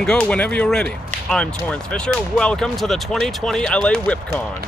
and go whenever you're ready. I'm Torrance Fisher. Welcome to the 2020 LA WhipCon.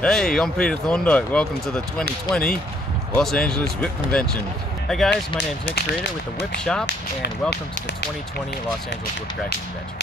Hey, I'm Peter Thorndyke. Welcome to the 2020 Los Angeles Whip Convention. Hey guys, my name's Nick Schrader with the Whip Shop, and welcome to the 2020 Los Angeles Whip Cracking Convention.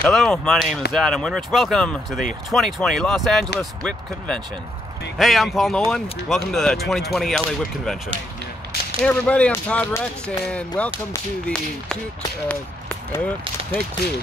Hello, my name is Adam Winrich. Welcome to the 2020 Los Angeles Whip Convention. Hey, I'm Paul Nolan. Welcome to the 2020 LA Whip Convention. Hey everybody, I'm Todd Rex, and welcome to the two, uh, uh, take two.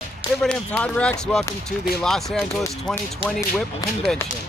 Hey everybody, I'm Todd Rex. Welcome to the Los Angeles 2020 Whip Convention.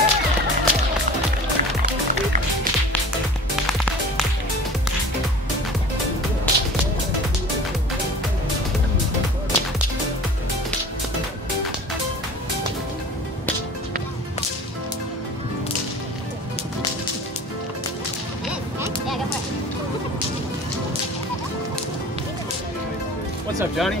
What's up, Johnny?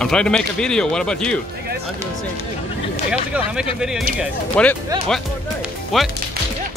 I'm trying to make a video. What about you? Hey guys. I'm doing the same thing. What are you doing? Hey, how's it going? I'm making a video of you guys. What it? What? What? Yeah.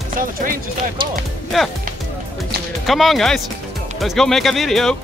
I saw the train just drive calling. Yeah. Come on, guys. Let's go make a video.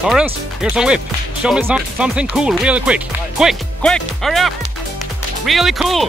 Torrance, here's a whip. Show me some, something cool, really quick. Quick, quick, hurry up. Really cool.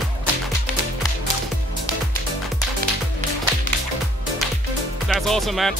That's awesome, man.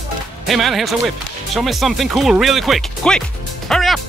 Hey, man, here's a whip. Show me something cool, really quick. Quick, hurry up.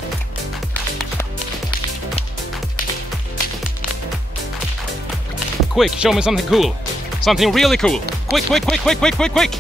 Quick, show me something cool. Something really cool. Quick, quick, quick, quick, quick, quick, quick.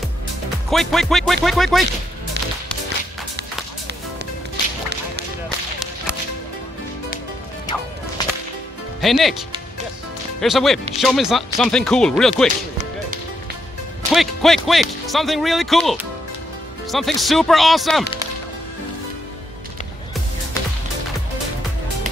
Quick, quick, quick, quick, quick, quick, Hey, Nick. Yes. Here's a whip. Show me so- something cool, real quick. Okay. Quick, quick, quick. Something really cool. Something super awesome.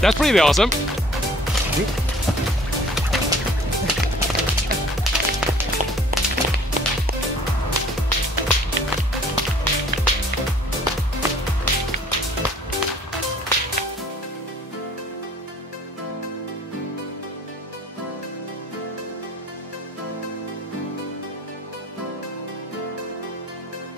That's pretty awesome.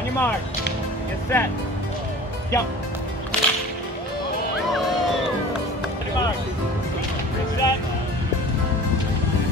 On your mark. Get set. Go. Get set.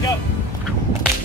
Go.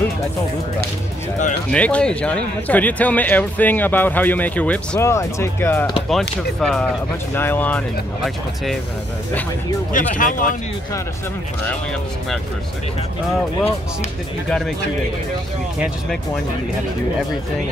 Luke, I told Luke about it. Nick, Hey, Johnny. What's up? could you tell me everything about how you make your whips? Well, I take uh, a bunch of uh, a bunch of nylon and electrical tape, and I, I used to make elect- you cut a seven footer? I only have to smash for a six. Uh, well, see, that you got to make two videos. You can't just make one. You have to do everything.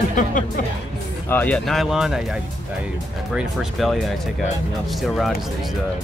And, uh, yeah, nylon. I, I, I, I braid the first belly, then I take a you know steel rod is, is the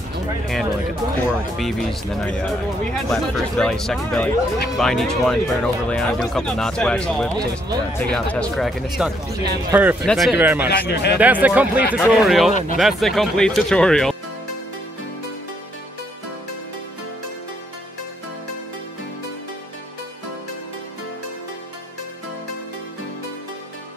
handle like a core with the BBs, and then I uh, flatten first belly, second belly, bind each one, put an overlay on, do a couple knots, wax the whip, take, uh, take it out, test crack, and it's done. Perfect. That's Thank you very much. That's the complete tutorial. That's the complete tutorial.